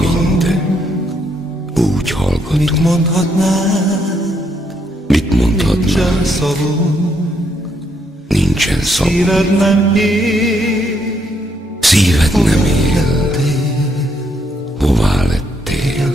minden. Úgy hallgatunk. Mit mondhatnánk? Mit mondhatnánk? Nincsen szavunk. Nincsen szavunk. Szíved nem él. Szíved nem él. Hová lettél?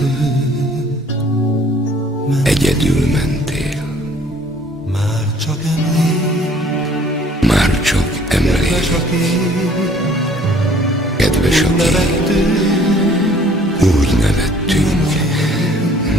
Egyedül mentél. Már csak emlék. Már csak emlék. Kedves a kép. Kedves a kép nevettünk,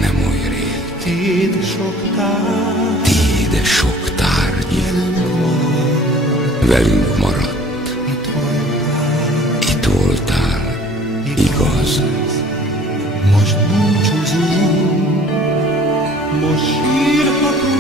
nem oly rég, tiéd sok tár, tiéd sok tárgy, velünk maradt, itt voltál, igaz, most búcsúzunk, most sírhatunk,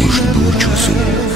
most búcsúzunk,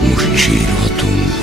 most sírhatunk,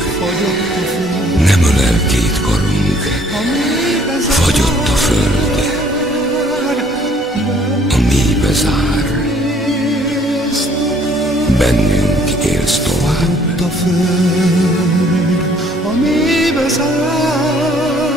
bennünk élsz tovább, a föld, a mélybe zár,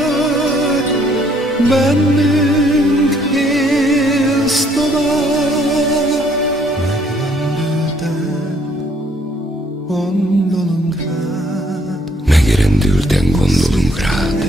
bennünk élsz tovább. Megrendülten gondolunk rád, megrendülten gondolunk rád,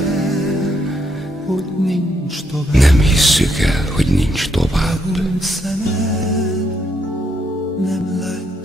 hogy nincs tovább. nem hisszük el, hogy nincs tovább, Szemed nem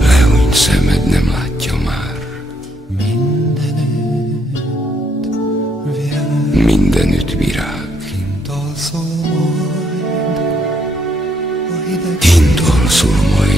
látja szemed nem látja már, mindenütt, mindenütt virág, kint alszol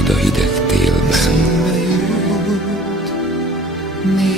a hideg télben,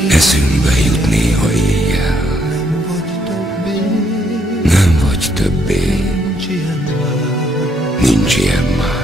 eszünkbe jut néha éjjel, nem vagy többé, nincs ilyen már,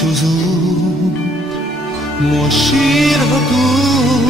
búcsúzunk, most sírhatunk,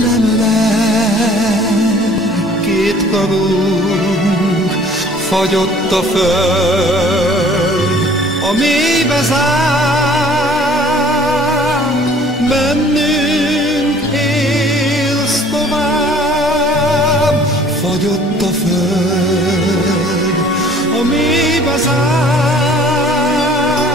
nem ölel két karunk, fagyott a föld, a mélybe zár, bennünk élsz tovább, fagyott a föld, a mélybe zár,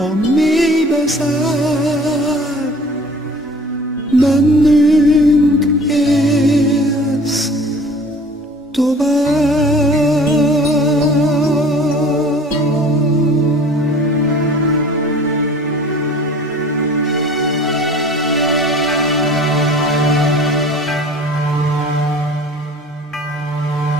a mélybe száll, bennünk élsz tovább.